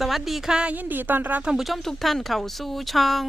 สวัสดีค่ะ ยินดีต้อนรับท่านผู้ชมทุกท่านเข้าสู่ช่อง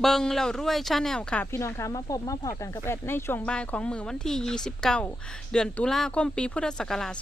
เบิงแล้วรวยชาแนลค่ะ พี่น้องคะมาพบมาพอกันกับแอดในช่วงบ่ายของมือวันที่ 29 เดือนตุลาคมปีพุทธศักราช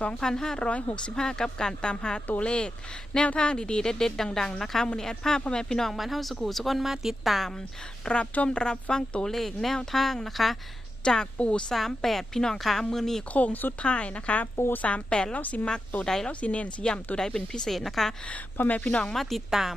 2565 กับการตามหาตัวเลข แนวทางดีๆ เด็ดๆ ดัง ๆ นะคะมือนี้แอดภาพพ่อแม่พี่น้องบ้านเฮาสกูสกลมาติดตาม รับชมรับฟังตัวเลขแนวทางนะคะ จากปู38 พี่น้องคะมือนี้โค้งสุดท้ายนะคะ ปู38เล่าสิมักตัวใดเล่าสิเน้นสิย่ำตัวใดเป็นพิเศษนะคะพ่อแม่พี่น้องมาติดตาม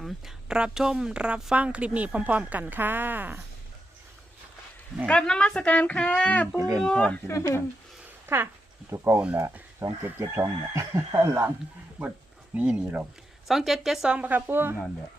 รับชมรับฟังคลิปนี้พร้อม ๆ กันค่ะนี่กับนมัสการค่ะอืมปูเจริญพรเจริญพรค่ะตัวเก้าน่ะสองเจ็ดเจ็ดสองเนี่ยหลังบดนี่นี่หรอก2772ป่ะคะปูนั่นแหละ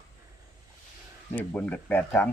นี่บนกับแปดสาม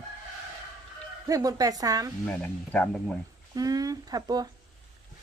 เลขบน83แม่ดันสามตังมวย อืมค่ะปู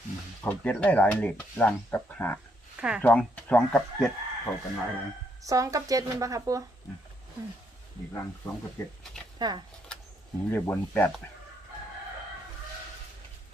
อืมเขาเจ็ดหลายหลายๆเหล็กลังกับหาค่ะสองสองกับเจ็ดเขากันหลายเลย2กับ7มันป่ะคะปูเหล็กลังสองกับเจ็ดค่ะนี่เรียกบนแปด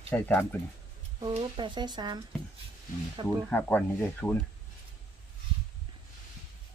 ใช่สามตัวนี้โอ้8ใส่3อืมครับศูนย์ผมห้าก้อนนี่ได้ศูนย์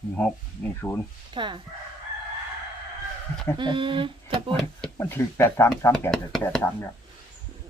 นี่หกนี่ศูนย์ค่ะอืมค่ะปูมันถือแปดสามสามแปดแปดสามเนี่ย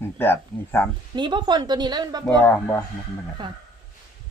นี่แปดนี่สามหนี่บ่พ้นตัวนี้แล้วเป็นบ่บ่ปูบ่มันมันค่ะ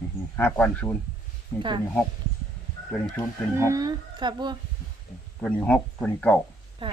นี่นี่ห้าก้อนศูนย์นี่ค่ะตัวนี้หกตัวนี้ศูนย์ตัวอืนี้หกมค่ะปูตัวนี้หกตัวนี้เก้าค่ะ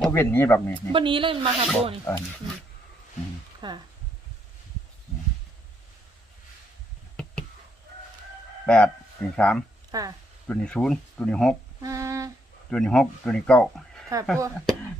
บ่เว้นนี้แบบนี้นี่วันนี้เลยมาค่ะบ่ปูนี่เออนี่อืมค่ะแปดตัวนี้สามค่ะตัวนี้ศูนย์ตัวนี้หกอืมตัวนี้หกตัวนี้เก้าค่ะปู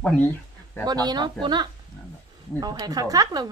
วันนี้แปดวันนี้เนาะสมปูเนาะ นั่นแหละมี เอาให้คักๆเลย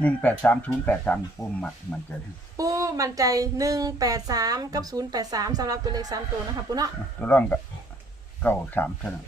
หนึ่งแปดสามศูนย์แปดสามปุ่มมัดมันจะปูมั่นใจหนึ่งแปดสามกับศูนย์แปดสามสำหรับตัวเลขสามตัวนะคะปูเนาะตัวร่องก็เก้าสามเท่านั้น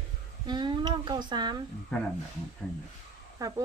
อืมน้องเก้าสามเท่านั้นแหละเท่านั้นค่ะปู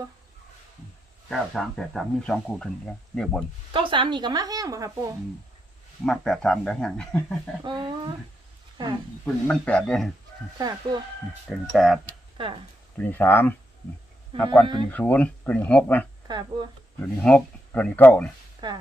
เก้าสามแปดสามมีสองคู่เท่านี้เรียกบนเก้าสามนี่ก็มาแห้งบ่ค่ะปูอืมมากแปดสามแล้วยังโอ้ค่ะตัวนี้มันแปดเลยค่ะปูตัวนี้แปดค่ะตัวนี้สาม ห้าก้อนตัวนี้ศูนย์ตัวนี้หกนะค่ะปูตัวนี้หกตัวนี้เก้านะค่ะ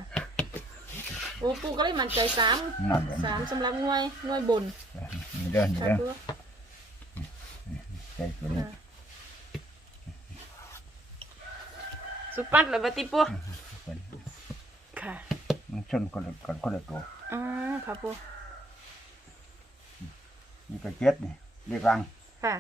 โอ้ปูก็เลยมั่นใจสามนั่นเลยสามสำหรับหน่วยหน่วยบนนี่เด้อนี่ค่ะเด้อปูใช่ตัวนี้ค่ะสุดปัดเลยบัดติปูค่ะมันชนคนละคนคนละตัวอืมค่ะปูนี่ก็เจ็ดนี่เรียกรังค่ะ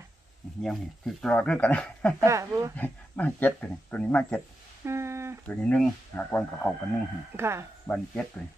เงี้ยนี่ติดตลอดด้วยกันค่ะปูมาเจ็ดตัวนี้ตัวนี้มาเจ็ดอืมตัวนี้หนึ่งหาก้อนกับเขากันหนึ่งค่ะ บันเจ็ดตัวนี้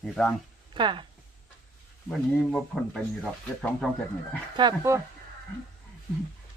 เรียกรังค่ะวันนี้ว่าพ้นไปนี่หรอกเจ็ดสองสองเจ็ดนี่แหละค่ะปู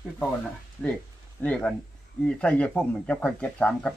คือก่อนน่ะเลขเลขอัน อีไส้เยพุ่มมันจะค่อยเจ็ดสามกับ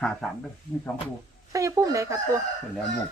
ห้าสามด้วยมีสองคู่ใส่พุ่มไหนครับปูเป็นแล้วลูก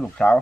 ลูกสาว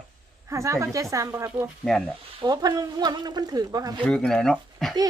หาสามกับเจ็ดสามบ่ครับปูแม่นแหละโอ้เพันงวดมึงนึงเพันถือบ่ครับปูถือกันเลยเนาะตี้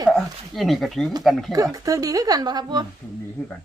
อีนี่ก็ถือกันแค่ถือถือดีขึ้นกันบ่ครับปูถือดีขึ้นกัน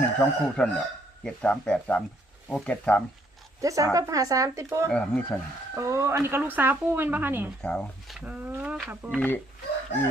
หนึ่งสองคู่เท่านั้นแหละเจ็ดสามแปดสามโอ้เจ็ดสามเจ็ดสามกับหาสามติปูเออมีเท่านั้นโอ้อันนี้ก็ลูกสาวปูเป็นบ่คะนี่ลูกสาวเออครับปูอีอี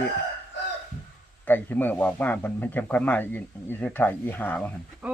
ไก่ที่เมื่อบอกว่ามันมันจำคัญมากอีอีสุดท้ายอีหาว่าหันโอ้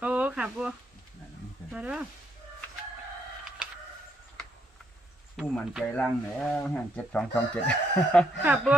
โอ้ครับปูมาเด้อ ผู้มันใจล่างแล้วแห่งเจ็ดสองสองเจ็ดครับปู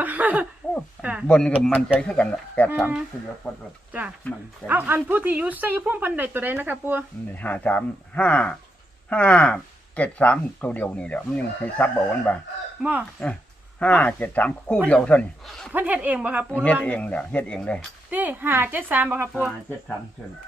ค่ะ บนก็มันใจขึ้นกันละแปดสามอืมคือปวดรถจ้ะมันใจเอาอันผู้ที่อยู่ใส่พุ่มเพันใดตัวใดนะครับปูนี่ห้าสามห้าห้าเจ็ดสามตัวเดียวนี่แหละมันยังให้ซับบอกวันบ่าหม้อเอ้อห้าเจ็ดสามคู่เดียวเท่านี้เพิ่นเฮ็ดเองบ่ครับปูเฮ็ดเองแหละเฮ็ดเองเลยตี้หาเจ็ดสามบ่ครับปูห้าเจ็ดสามเท่านี้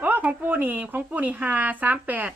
โอ้ของปูนี่ของปูนี่หาสามแปด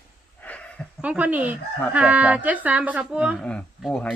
ของคนนี่ห้าหาแปดสาม เจ็ดสามบ่ครับปูเออผู้ให้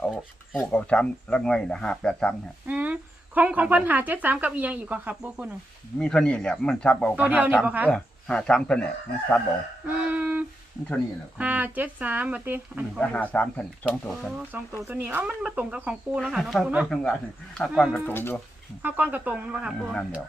เอาผู้เอาสามลักง่อยนะห้าแปดสามเนี่ยอืมของของเพิ่นหาเจ็ดสามกับอีหยังอีกกว่าครับปูคุณหนูมีเท่านี้แหละมันซับเอาตัวเดียวนี่ห้าปะคะสามเออห้าสามเท่านี้มันซับเอาอืมมันเท่านี้แหละหาเจ็ดสามบัดติอันขอก็งห้าสามเท่านี้สองตัวโอ้เท่านี้สองตัวตัวนี้เอ้ามันมาตรงกับของปูเนาะค่ะเนาะไปปูเนาะทำงานห้าก้อนกระตุงอยู่ข้าวก้อนกระตรงบ่ครับปูนั่นเดียว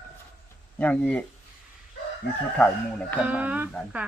อย่างอีอีสุดท้ายหมูเนี่ยเอขึ้นมาอเหมือนกันค่ะ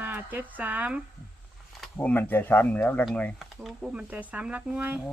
หาเจ็ดสามพวกมันใจซ้ำแล้วลักหน่วยโอ้ปูมันใจสามรักหน่วยโอ้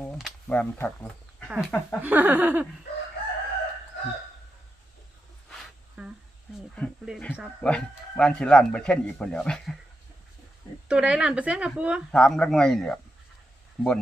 ว่ามันทักเลยค่ะอะนี่เป็นเลขซับปูว่าว่านสิล้านเปอร์เซ็นต์อีกคนเดียวตัวใดล้านเปอร์เซ็นต์ค่ะปูสามลักหน่วยเนี่ยบน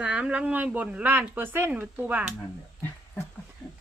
สามลังน้อยบนล้านเปอร์เซ็นต์ปูว่านั่นเนี่ย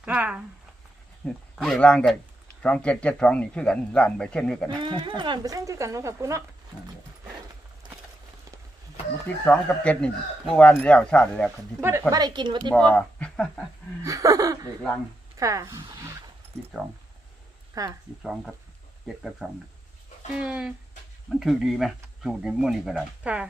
ค่ะ เลขล่างกัน สองเจ็ดเจ็ดสองนี่คือกันล้านใบเช่นคือกันอืมล้านเปอร์เซ็นต์คือกันเนาะค่ะปูเนาะบุกที่สองกับเจ็ดนี่เมื่อวานแล้วชาติแล้วคนที่บ่ได้คนบ่ได้กินว่าติบ่ปูเลขล่างค่ะที่สองค่ะที่สองกับเจ็ดกับสองอืมมันถือดีไหมสูตรนี่มู่นี่ก็ได้ค่ะ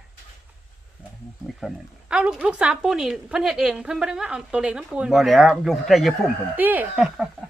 ไม่ส่วนนั้นเอาลูกลูกสาวปูนี่เพิ่นเฮ็ดเองเพิ่นบ่ได้มาเอาตัวเลขน้ำปูนบ่แล้วอยู่ใส่ยาพุ่มผมติอ้าวเพิ่นคือ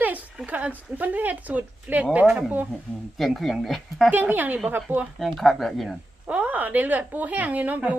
ได้เพิ่นคือเฮ็ดสูตรเลขเป็นค่ะปูโอ้ยเก่งคืออย่างเดียวเก่งคือหยังนี่บ่ค่ะปูยังคักเลยอีนั่นโอ้ได้เลือดปูแห้งนี่เนาะปู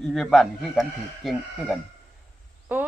อีเวบ้านนี่คือกันถือเก่งคือกัน โอ้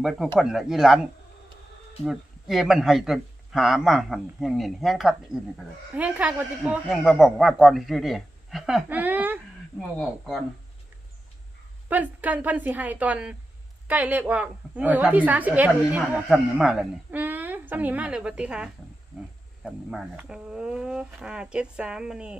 เบิดทุกคนละอีหลานอยู่เอมันให้ตัวหามาหันแห่งนี่แห่งคักอีนี่ก็เลยแห้งคักว่าติปูยังมาบอกว่าก่อนซื่อดิอืมมาบอกก่อนเพิ่นกันเพิ่นสิให้ตอน ใกล้เลขออกมื้อวันที่31ซ้ำบ่นี้ติมาปูแล้วซ้ำนี้มาแล้วนี่อืมสำนีมาเลยบ่ติค่ะอืมซ้ำนี้มาแล้วเออห้าเจ็ดสามมันนี่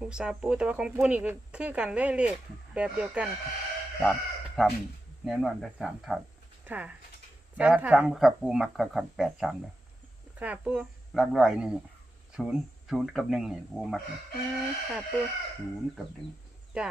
ลูกสาวปูแต่ว่าของปูนี่ก็คือกันเลยเลขแบบเดียวกันสามสามแน่นอนได้สามถังค่ะแปสามดทาสางมขับปูมักขับแปดสามเลยค่ะปูหลักร้อยนี่ศูนย์ศูนย์กับหนึ่งนี่ปูมักเลยอืมค่ะปูศูนย์กับหนึ่งจ้ะ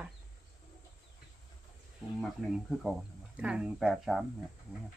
ปูมักหนึ่งคือเก่า หค่ะ นึ่งแปดสามเนี่ย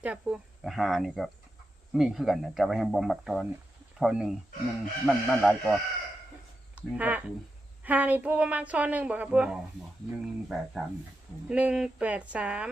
จ้ะปูหานี่ก็มีคือกันนะจะไปให้บ่มักตอนทอหนึ่งหนึ่งมันมันหลายกว่าหนึ่งกับศูนย์หานี่ปูประมาณช้อนหนึ่งบอกค่ะปูบ่บ่หนึ่งแปดสามเนี่ยปูหนึ่งแปดสาม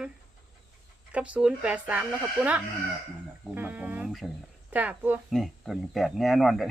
กับศูนย์แปดสามเนาะค่ะปูเนาะนั่นแหละนั่นแหละปูมักผมมึงเฉยจ้ะปูนี่ตัวนี้แปดแน่นอนเลย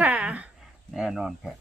ค่ะ แน่นอนแปด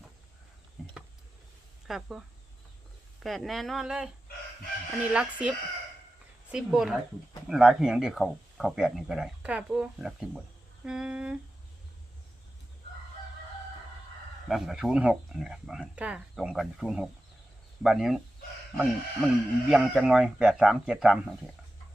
ค่ะปูแปดแน่นอนเลย อันนี้ลักสิบ สิบบน หลายสุดมันหลายเพียงเดียวเขาเขาแปดนี่ก็ได้ค่ะปูรักสิบบนอืมแล้วก็ศูนย์หกเนี่ยบางอันค่ะ ตรงกันศูนย์หกบ้านนี้มันมันเบี่ยงจังหน่อยแปดสามเจ็ดสามบางที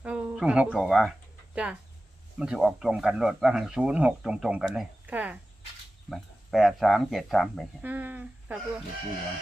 โอ้ศูนย์หกค่ะตัวว่า จ้ะ มันถือออกตรงกันรถว่าให้ศูนย์หกตรงตรงๆกันเลยค่ะ แปดสามเจ็ดสามไปเนี่ยอืมค่ะปู เดี๋ยวพูดว่า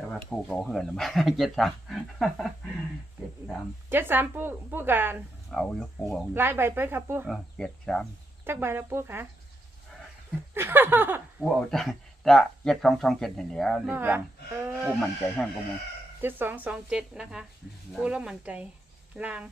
แต่ว่าผู้เขาเหือนมาเจ็ดสามเจ็ดสามเจ็ดสามปูปูการเอาอยู่ปูเอาอยู่ลายใบไปครับปูเออเจ็ดสามจักใบแล้วปูค่ะปูเอาจะจะเจ็ดสองสองเจ็ดนี่แหละเหล็กลังเออปูมั่นใจแห้งกูมึงเจ็ดสองสองเจ็ดนะคะปูแล้วมั่นใจลาง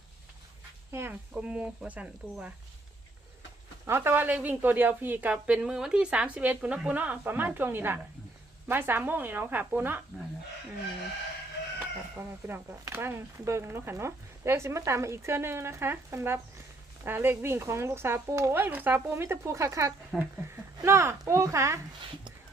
แห้งกลมมูวสันปูว่าอ๋อแต่ว่าเลขวิ่งตัวเดียวพี่กับเป็นมือวันที่สามสิบเอ็ดปูเนาะปูเนาะประมาณช่วงนี้ล่ะ บ่ายสามโมงนี่เนาะค่ะ ปูเนาะนั่นแหละอืมครับก็มาพี่น้องก็ฟังเบิ่งเนาะค่ะเนาะเดี๋ยวสิมาตามมาอีกเทื่อนึงนะคะสำหรับอ่าเลขวิ่งของลูกสาวปูโอ้ยลูกสาวปูมิตรภูคักๆเนาะปูค่ะ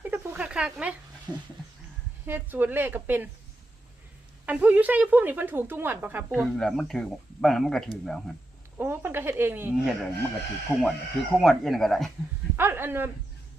มิตรภูคักๆไหมเฮ็ดสูตรเลขก็เป็น อันผู้อยุชัยภูมินี่เพิ่นถูกทุกงวดป่ะคะปูถือแล้วมันถือบ้านมันก็ถือแล้วฮะโอ้เพิ่นก็เฮ็ดเองนี่มันเฮ็ดเลยมันก็ถือคู่งวดถือคู่งวดเอ็นก็ได้ เอ้าอันว่า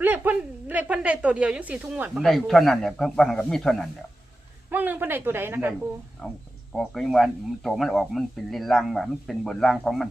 เลขเพิ่นเลขเพิ่นได้ตัวเดียวจังสี่ทุกงวดมันป่ะได้คะปูเท่านั้นแหละบ้านก็มีเท่านั้นแหล้วมื้อนึงเพิ่นได้ตัวใดนะคะปูเอาก็กยังวันมันโตมันออกมันเป็นเลนล่างว่ามันเป็นบนล่างของมัน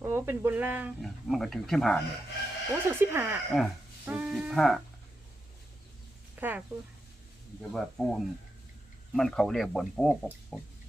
โอ้เป็นบนล่างเออมันก็ถือทิมหาเนี่ยโอ้ถึก15เออถือสิบห้าค่ะปูจะว่าปูน มันเขาเรียกบนปูป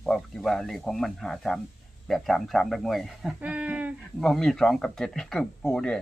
กว่าที่ว่าเลขของมันหาสามแบบสามสามดักหน่วยอืมว่ามีสองกับเจ็ดคือปูเด้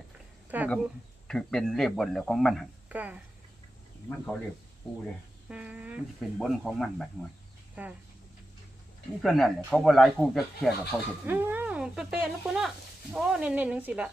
ค่ะมันก็ปู ถือเป็นเลขบนแล้วของมันหั่นค่ะมันเขาเรียกปูเด้อืมมันจะเป็นบนของมันบัดหน่วยค่ะนี่เท่านั้นแหละเขาบ่หลายคู่จะเทียบกับเขาเสร็จอืมตัวเต้นนะปูเนาะโอ้เน้นๆจังซี่ละ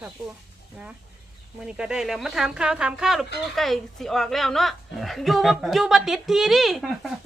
ค่ะปูนะมื้อนี้ก็ได้แล้วมาถามข้าวถามข้าวหรือปูใกล้สิออกแล้วเนาะอยู่บ่อยู่บ่ติดทีดิ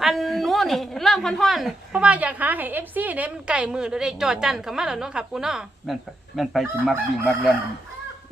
อันหนู้นี่เริ่มฮ้อนๆ เพราะว่าอยากหาให้ FC เด้มันใกล้มือแล้วได้จอจันเข้ามาแล้วเนาะค่ะปูเนาะแม่นไปแม่นไปสิมักวิ่งมักเล่น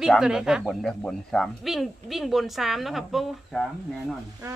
วิ่งสามตัวไหนเด้อคะบนเด้อบนสามวิ่งวิ่งบนสามเนาะค่ะปูสามแน่นอนอ่า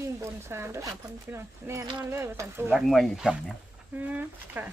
วิ่งบนสามเด้อค่ะพ่อพี่น้องแน่นอนเลยว่าสันปูรักมวยอีกสำเนี่ยอืมค่ะ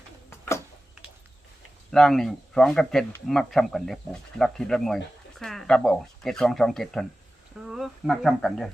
ล่างนี่สองกับเจ็ดมักซ้ำกันเด้อปู่รักที่รักมวยค่ะกับเอาเจ็ดสองสองเจ็ดทนโอ้มักซ้ำกันเด้อ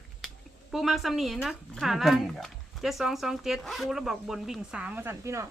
ปูมักสำนีนะค่ะเท่าล่างนี้เดียวเจ็ดสองสองเจ็ดปูแล้วบอกบนวิ่งสามมาสั่นพี่น้อง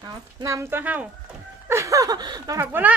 เอานำตัวเฮ้า ต้องหักบ่ละ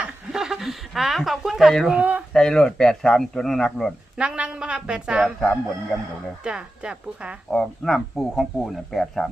อ่าขอบคุณใจค่ะโลปูดใจโลดแปดสามตัวน้ำหนักโลดนั่งนั่งบ่ครับแปดแปสามดสามบนกันอยู่เลยจ้ะจ้ะปูค่ะ ออกน้ำปูของปูเนี่ยแปดสาม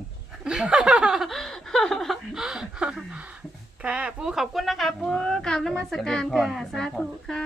ค่ะ ปูขอบคุณนะคะ ปูกราบนมัสการค่ะ สาธุค่ะ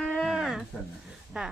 ค่ะ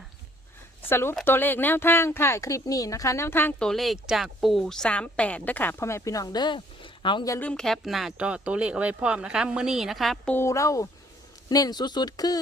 สรุปตัวเลขแนวทางถ่ายคลิปนี้นะคะ แนวทางตัวเลขจากปู่38นะคะพ่อแม่พี่น้องเด้อ เอาอย่าลืมแคปหน้าจอตัวเลขเอาไว้พร้อมนะคะเมื่อนี้นะคะ ปูเราเน้นสุดๆคือ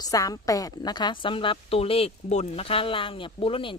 8338 นะคะสำหรับตัวเลขบนนะคะล่างเนี่ยปูเราเน้น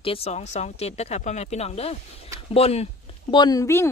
7227นะคะพ่อแม่พี่น้องเด้อบนบนวิ่ง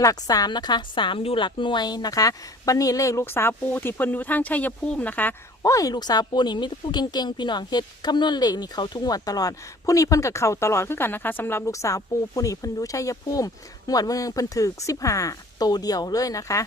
หลักสามนะคะสามอยู่หลักหน่วยนะคะบันนี้เลขลูกสาวปูที่เพิ่นอยู่ทางชัยภูมินะคะ โอ้ยลูกสาวปูนี่มีแต่ผู้เก่งๆพี่น้องเฮ็ดคำนวณเลขนี่เขาทุกงวดตลอด ผู้นี้เพิ่นกับเขาตลอดคือกันนะคะสำหรับลูกสาวปูผู้นี้เพิ่นอยู่ชัยภูมิงวดวันนึงเพิ่นถือ15โตเดียวเลยนะคะ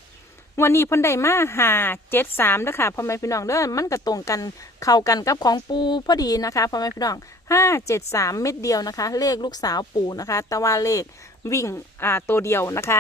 วันนี้เพิ่นได้มาหา73เด้อค่ะคะพ่อแม่พี่น้องเด้อมันก็ตรงกันเข้ากันกับของปูพอดีนะคะพ่อแม่พี่น้อง573เจ็ดสามเม็ดเดียวนะคะ เลขลูกสาวปูนะคะแต่ว่าเลขวิ่งอ่าตัวเดียวนะคะ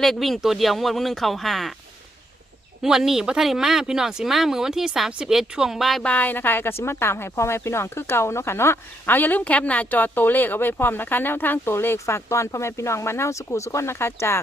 เลขวิ่งตัวเดียวงวดวันนึงเข้าหา งวดนี้บ่ทันได้มาพี่น้องสิมามือวันที่ 31 ช่วงบ่ายๆนะคะก็สิมาตามให้พ่อแม่พี่น้องคือเก่าเนาะค่ะเนาะเอาอย่าลืมแคปหน้าจอตัวเลขเอาไว้พร้อมนะคะ แนวทางตัวเลขฝากตอนพ่อแม่พี่น้องบ้านเฮาสุขุสุขนนะคะ จาก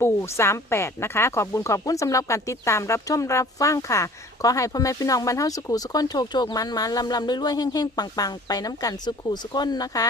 ปู่ 38 นะคะ ขอบบุญขอบคุณสำหรับการติดตามรับชมรับฟังค่ะ ขอให้พ่อแม่พี่น้องบ้านเฮาสุขุสุขนโชคโชคมันมันลำลำรวยๆเฮงๆปังๆ ไปน้ำกันสุขุสุขนนะคะ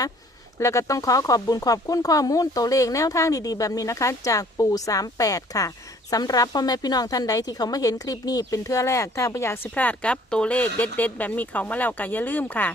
แล้วก็ต้องขอขอบบุญขอบคุณข้อมูลตัวเลขแนวทางดีๆ แบบนี้นะคะ จากปู่ 38 ค่ะสำหรับพ่อแม่พี่น้องท่านใดที่เขามาเห็นคลิปนี้เป็นเทื่อแรก ถ้าไม่อยากสิพลาดกับตัวเลขเด็ด ๆ แบบนี้เขามาแล้วก็อย่าลืมค่ะ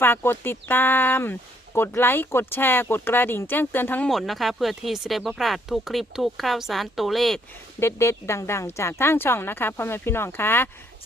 ฝากกดติดตาม กดไลค์กดแชร์ กดกระดิ่งแจ้งเตือนทั้งหมดนะคะ เพื่อที่จะได้บ่พลาดทุกคลิปทุกข่าวสารตัวเลข เด็ด ๆ ดัง ๆ จากทางช่องนะคะพ่อแม่พี่น้องคะ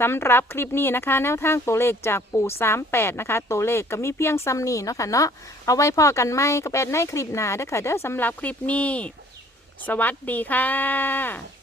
สำหรับคลิปนี้นะคะ แนวทางตัวเลขจากปู่ 38 นะคะ ตัวเลขก็มีเพียงซ้ำนี่เนาะค่ะเนาะเอาไว้พอกันไหมกับแอดในคลิปหนาเด้อค่ะเด้อสำหรับคลิปนี้ สวัสดีค่ะ